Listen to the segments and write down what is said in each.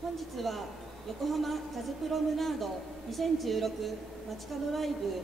本日は横浜ジャズプロムナード2016街角ライブ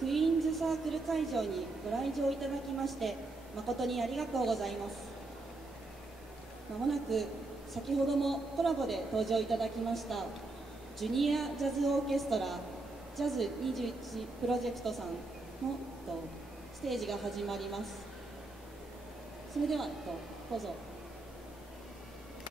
クイーンズサークル会場にご来場いただきまして誠にありがとうございます。まもなく先ほどもコラボで登場いただきましたジュニアジャズオーケストラジャズ21プロジェクトさんのステージが始まります。それではどうぞ。